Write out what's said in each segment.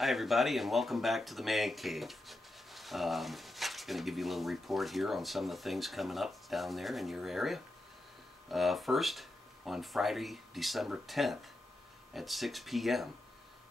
Hi everybody and welcome back to the Man Cave. Um, going to give you a little report here on some of the things coming up down there in your area. Uh, first, on Friday, December 10th at 6 p.m.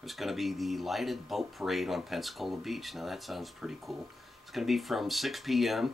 There's going to be the lighted boat parade on Pensacola Beach. Now that sounds pretty cool. It's going to be from 6 p.m.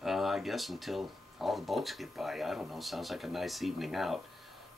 Uh, I guess until all the boats get by. I don't know. Sounds like a nice evening out.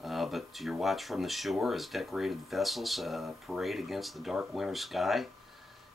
Uh, but your watch from the shore as decorated vessels uh, parade against the dark winter sky.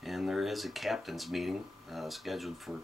And there is a captain's meeting uh, scheduled for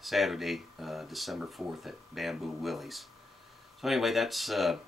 Saturday, uh, December 4th at Bamboo Willie's. So anyway, that's uh,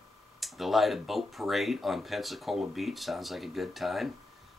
the lighted boat parade on Pensacola Beach. Sounds like a good time.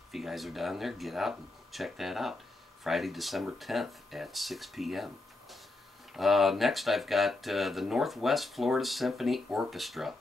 If you guys are down there, get out and check that out. Friday, December 10th at 6 p.m. Uh, next, I've got the Northwest Florida Symphony Orchestra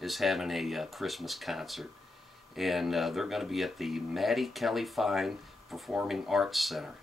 is having a uh, Christmas concert. And uh, they're going to be at the Mattie Kelly Fine Performing Arts Center.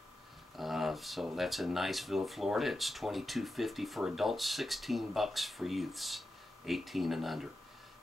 Uh, so that's in Niceville, Florida. It's twenty-two fifty for adults, 16 bucks for youths, 18 and under.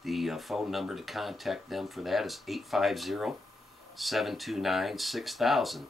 The uh, phone number to contact them for that is 850-729-6000.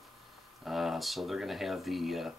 Uh, so they're going to have the uh,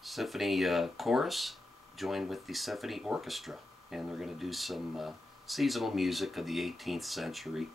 symphony chorus joined with the symphony orchestra. And they're going to do some seasonal music of the 18th century.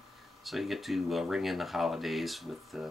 So you get to uh, ring in the holidays with, uh,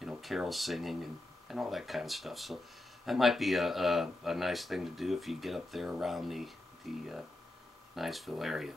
you know, carols singing and, and all that kind of stuff. So that might be a, a, a nice thing to do if you get up there around the, the uh, Niceville area.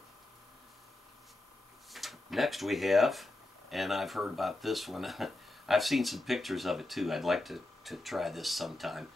Next we have, and I've heard about this one, I've seen some pictures of it too. I'd like to, to try this sometime.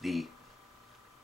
The,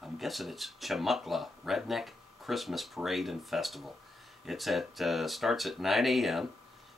I'm guessing it's Chumuckla Redneck Christmas Parade and Festival. It's at uh, starts at 9 a.m.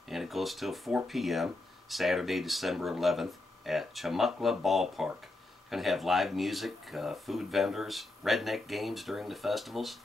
and it goes till 4 p.m. Saturday, December 11th at Chumuckla Ballpark. Going to have live music, uh, food vendors, redneck games during the festivals.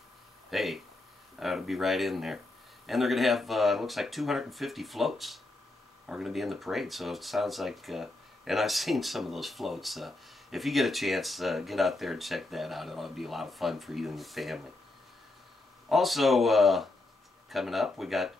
Hey, that'll be right in there. And they're going to have, uh, looks like 250 floats are going to be in the parade. So it sounds like, uh, and I've seen some of those floats. Uh, if you get a chance, uh, get out there and check that out. It'll be a lot of fun for you and your family. Also, uh, coming up. We got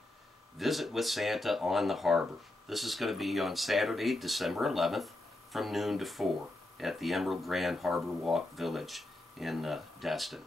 Visit with Santa on the Harbor. This is going to be on Saturday, December 11th from noon to 4 at the Emerald Grand Harbor Walk Village in uh, Destin.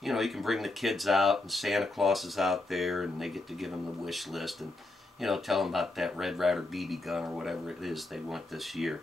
You know, you can bring the kids out and Santa Claus is out there and they get to give them the wish list and, you know, tell them about that Red Ryder BB gun or whatever it is they want this year.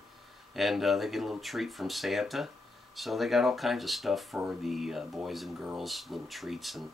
And uh, they get a little treat from Santa. So they got all kinds of stuff for the uh, boys and girls, little treats and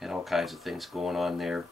and all kinds of things going on there.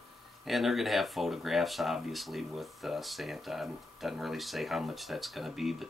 And they're going to have photographs, obviously, with uh, Santa. It doesn't really say how much that's going to be, but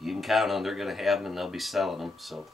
you can count on they're going to have them and they'll be selling them. So,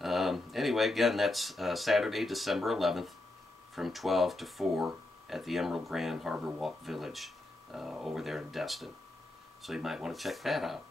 um, anyway, again, that's uh, Saturday, December 11th from 12 to 4 at the Emerald Grand Harbor Walk Village uh, over there in Destin. So you might want to check that out.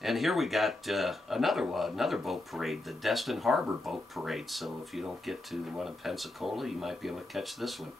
And here we got uh, another one, another boat parade, the Destin Harbor Boat Parade. So if you don't get to the one in Pensacola, you might be able to catch this one.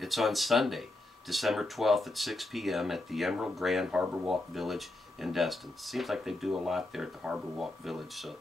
It's on Sunday, December 12th at 6 p.m. at the Emerald Grand Harbor Walk Village in Destin. Seems like they do a lot there at the Harbor Walk Village, so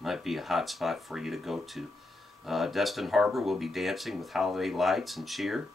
might be a hot spot for you to go to. Uh, Destin Harbor will be dancing with holiday lights and cheer.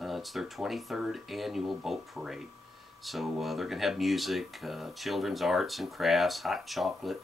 Uh, it's their 23rd annual boat parade. So uh, they're going to have music, uh, children's arts and crafts, hot chocolate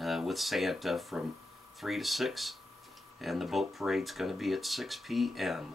uh, with Santa from 3 to 6. And the boat parade's going to be at 6 p.m.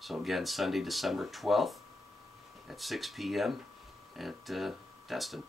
So again, Sunday, December 12th at 6 p.m. at uh, Destin.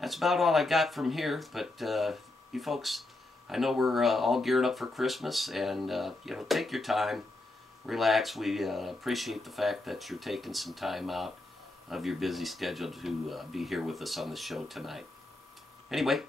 That's about all I got from here, but uh, you folks, I know we're uh, all geared up for Christmas, and you know, take your time, relax. We appreciate the fact that you're taking some time out of your busy schedule to uh, be here with us on the show tonight. Anyway,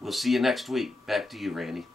we'll see you next week. Back to you, Randy.